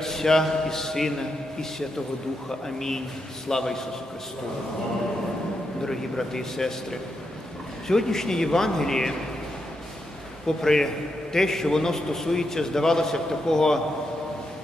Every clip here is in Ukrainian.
Отця і Сина, і Святого Духа. Амінь. Слава Ісусу Христу. Дорогі брати і сестри, сьогоднішнє Євангеліє, попри те, що воно стосується, здавалося б, такого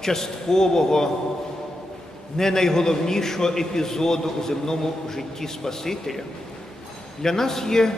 часткового, не найголовнішого епізоду у земному житті Спасителя, для нас є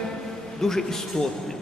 дуже істотним,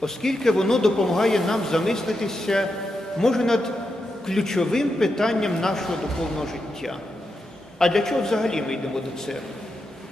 оскільки воно допомагає нам замислитися, може, над ключовим питанням нашого духовного життя. А для чого взагалі ми йдемо до церкви?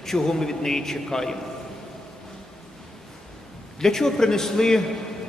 Чого ми від неї чекаємо? Для чого принесли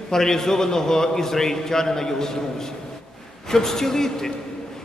паралізованого ізраїльтянина його друзі? Щоб зцілити.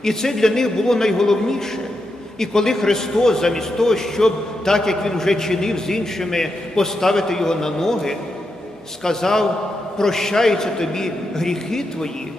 І це для них було найголовніше. І коли Христос, замість того, щоб, так як Він вже чинив з іншими, поставити його на ноги, сказав, прощаються тобі гріхи твої,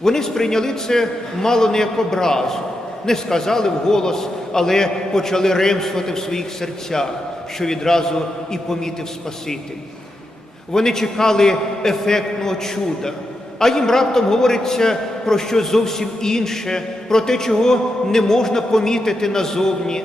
вони сприйняли це мало не як образу, не сказали вголос, але почали ремствувати в своїх серцях, що відразу і помітив Спаситель. Вони чекали ефектного чуда, а їм раптом говориться про щось зовсім інше, про те, чого не можна помітити назовні,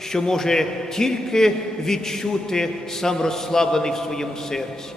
що може тільки відчути сам розслаблений в своєму серці.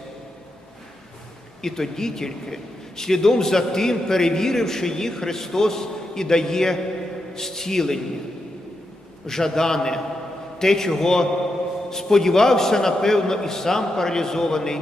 І тоді тільки, слідом за тим, перевіривши їх, Христос і дає зцілення, жадане, те, чого сподівався, напевно, і сам паралізований,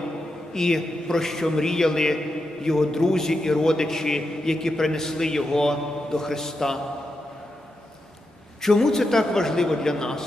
і про що мріяли його друзі і родичі, які принесли його до Христа. Чому це так важливо для нас?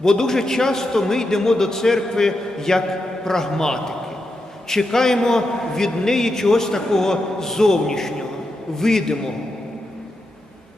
Бо дуже часто ми йдемо до церкви як прагматики, чекаємо від неї чогось такого зовнішнього, видимого.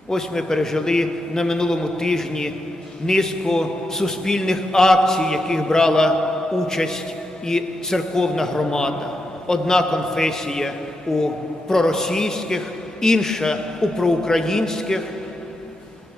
Ось ми пережили на минулому тижні низку суспільних акцій, в яких брала участь і церковна громада. Одна конфесія у проросійських, інша у проукраїнських.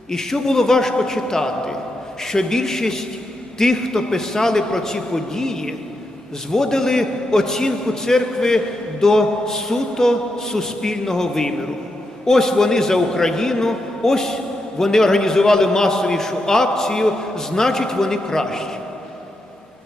І що було важко читати, що більшість тих, хто писали про ці події, зводили оцінку церкви до суто суспільного виміру. Ось вони за Україну, ось вони організували масовішу акцію, значить, вони кращі.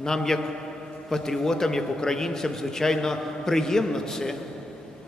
Нам, як патріотам, як українцям, звичайно, приємно це.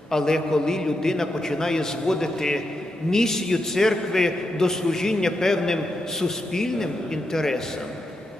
Але коли людина починає зводити місію церкви до служіння певним суспільним інтересам,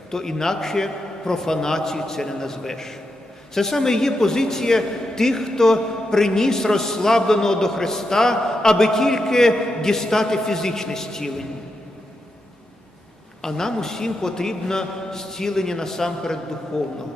то інакше профанацію це не назвеш. Це саме є позиція тих, хто приніс розслабленого до Христа, аби тільки дістати фізичне зцілення. А нам усім потрібно зцілення насамперед духовного.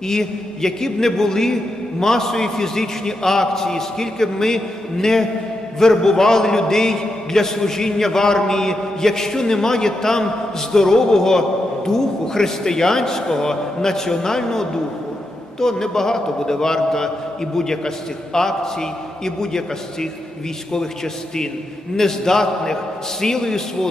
І які б не були масові фізичні акції, скільки б ми не вербували людей для служіння в армії, якщо немає там здорового духу, християнського, національного духу, то небагато буде варта і будь-яка з цих акцій, і будь-яка з цих військових частин, нездатних силою свого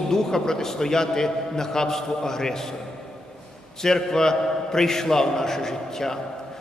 духа протистояти нахабству агресора. Церква прийшла в наше життя,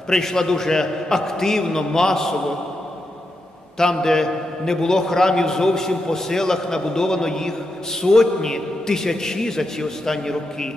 прийшла дуже активно, масово. Там, де не було храмів зовсім по селах, набудовано їх сотні, тисячі за ці останні роки.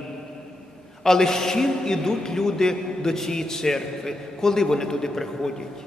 Але з чим ідуть люди до цієї церкви, коли вони туди приходять?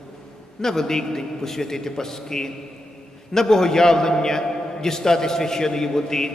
На Великдень посвятити Паски, на богоявлення дістати священої води,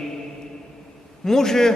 може,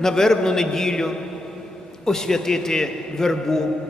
на вербну неділю освятити вербу.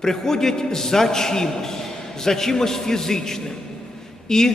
Приходять за чимось, за чимось фізичним. І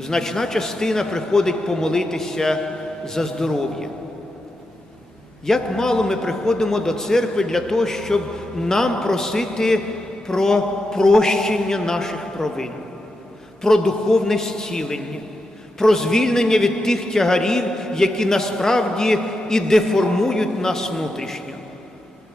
значна частина приходить помолитися за здоров'я. Як мало ми приходимо до церкви для того, щоб нам просити про прощення наших провин, про духовне зцілення, про звільнення від тих тягарів, які насправді і деформують нас внутрішньо.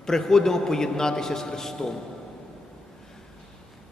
Приходимо поєднатися з Христом.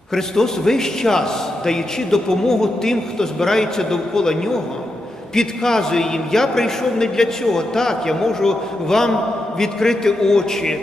Христос весь час, даючи допомогу тим, хто збирається довкола Нього, підказує їм, я прийшов не для цього. Так, я можу вам відкрити очі,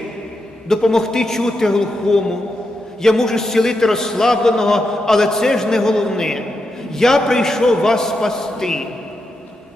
допомогти чути глухому, я можу зцілити розслабленого, але це ж не головне. Я прийшов вас спасти.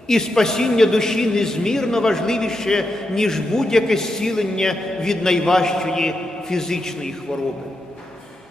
І спасіння душі незмірно важливіше, ніж будь-яке зцілення від найважчої фізичної хвороби.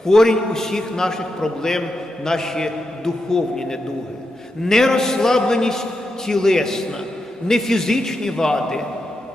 Корінь усіх наших проблем наші духовні недуги, не розслабленість тілесна, не фізичні вади,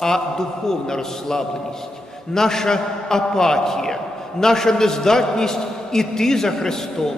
а духовна розслабленість, наша апатія, наша нездатність іти за Христом,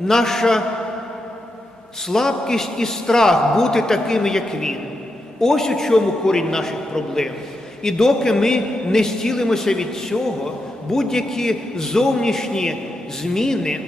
наша слабкість і страх бути такими, як Він. Ось у чому корінь наших проблем. І доки ми не стілимося від цього, будь-які зовнішні зміни,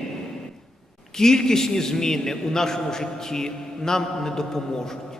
кількісні зміни у нашому житті нам не допоможуть.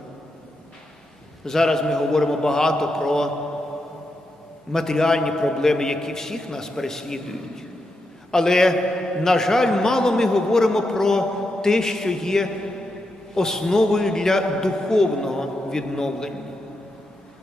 Зараз ми говоримо багато про матеріальні проблеми, які всіх нас переслідують. Але, на жаль, мало ми говоримо про те, що є основою для духовного відновлення,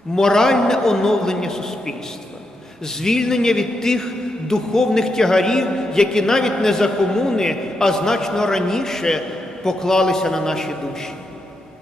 моральне оновлення суспільства, звільнення від тих духовних тягарів, які навіть не за комуни, а значно раніше поклалися на наші душі.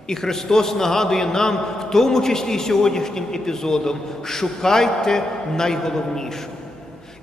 І Христос нагадує нам, в тому числі і сьогоднішнім епізодом, шукайте найголовнішого.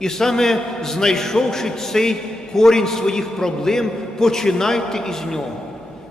І саме знайшовши цей корінь своїх проблем, починайте із нього.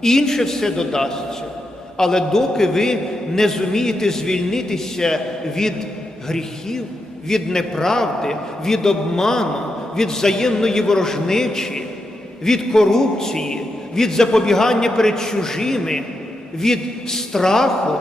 Інше все додасться. Але доки ви не зумієте звільнитися від гріхів, від неправди, від обману, від взаємної ворожнечі, від корупції, від запобігання перед чужими, від страху,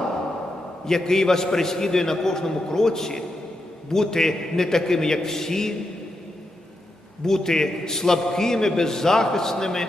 який вас переслідує на кожному кроці, бути не такими, як всі, бути слабкими, беззахисними,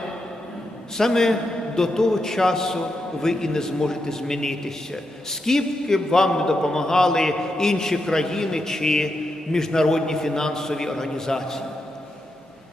саме до того часу ви і не зможете змінитися, скільки б вам не допомагали інші країни чи міжнародні фінансові організації.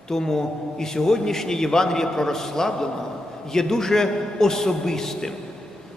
Тому і сьогоднішнє Євангеліє про розслабленого є дуже особистим.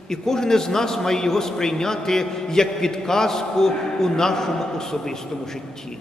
І кожен із нас має його сприйняти як підказку у нашому особистому житті.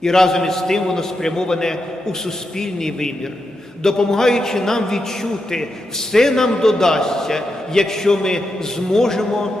І разом із тим воно спрямоване у суспільний вимір, допомагаючи нам відчути, все нам додасться, якщо ми зможемо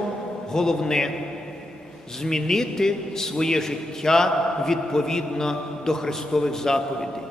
головне змінити своє життя відповідно до Христових заповідей.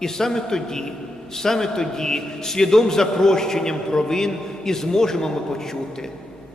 І саме тоді, саме тоді, слідом за прощенням провин, і зможемо ми почути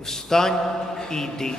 встань і йди.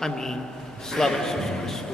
Амінь. Слава Ісусу Христу!